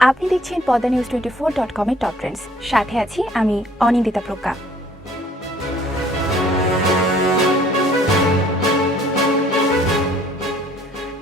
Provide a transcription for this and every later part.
আপনি দেখছেন Padma news twenty four dot কমের টপ ট্রেন্ডস সাথে আছি আমি অনিন্দিতা প্রজ্ঞা।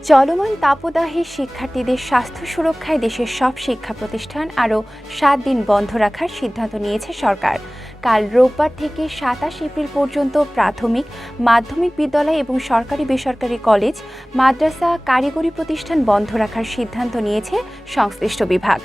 চলমান তাপদাহে শিক্ষার্থীদের স্বাস্থ্য সুরক্ষায় দেশের সব শিক্ষা প্রতিষ্ঠান আরও সাত দিন বন্ধ রাখার সিদ্ধান্ত নিয়েছে সরকার। কাল রোববার থেকে সাতাশ এপ্রিল পর্যন্ত প্রাথমিক, মাধ্যমিক বিদ্যালয় এবং সরকারি বেসরকারি কলেজ, মাদ্রাসা, কারিগরি প্রতিষ্ঠান বন্ধ রাখার সিদ্ধান্ত নিয়েছে সংশ্লিষ্ট বিভাগ।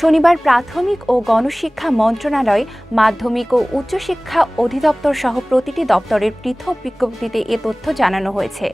শনিবার প্রাথমিক ও গণশিক্ষা মন্ত্রণালয়, মাধ্যমিক ও উচ্চশিক্ষা অধিদপ্তর সহ প্রতিটি দপ্তরের পৃথক বিজ্ঞপ্তিতে এ তথ্য জানানো হয়েছে।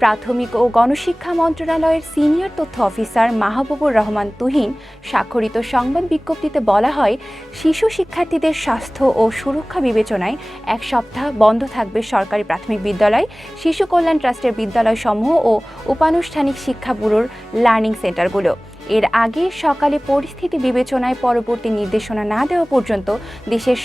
প্রাথমিক ও গণশিক্ষা মন্ত্রণালয়ের সিনিয়র তথ্য অফিসার মাহবুবুর রহমান তুহিন, স্বাক্ষরিত সংবাদ বিজ্ঞপ্তিতে বলা হয়, শিশু শিক্ষার্থীদের স্বাস্থ্য ও সুরক্ষা বিবেচনায় এক সপ্তাহ বন্ধ থাকবে সরকারি প্রাথমিক বিদ্যালয়, শিশু কল্যাণ ট্রাস্টের বিদ্যালয় সমূহ ও উপানুষ্ঠানিক শিক্ষা ব্যুরোর লার্নিং সেন্টারগুলো এর আগে সকালে পরিস্থিতি বিবেচনায় পরবর্তী নির্দেশনা না দেওয়া পর্যন্ত দেশের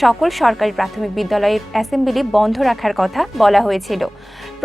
সকল সরকারি প্রাথমিক বিদ্যালয়ের অ্যাসেম্বলি বন্ধ রাখার কথা বলা হয়েছিল।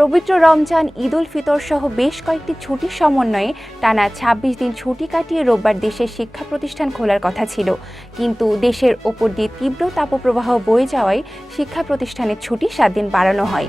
পবিত্র রমজান ঈদ উল ফিতর সহ বেশ কয়েকটি ছুটির সমন্বয়ে টানা ছাব্বিশ দিন ছুটি কাটিয়ে রোববার দেশের শিক্ষা প্রতিষ্ঠান খোলার কথা ছিল। কিন্তু দেশের ওপর দিয়ে তীব্র তাপপ্রবাহ বয়ে যাওয়ায় শিক্ষা প্রতিষ্ঠানের ছুটি সাত দিন বাড়ানো হয়।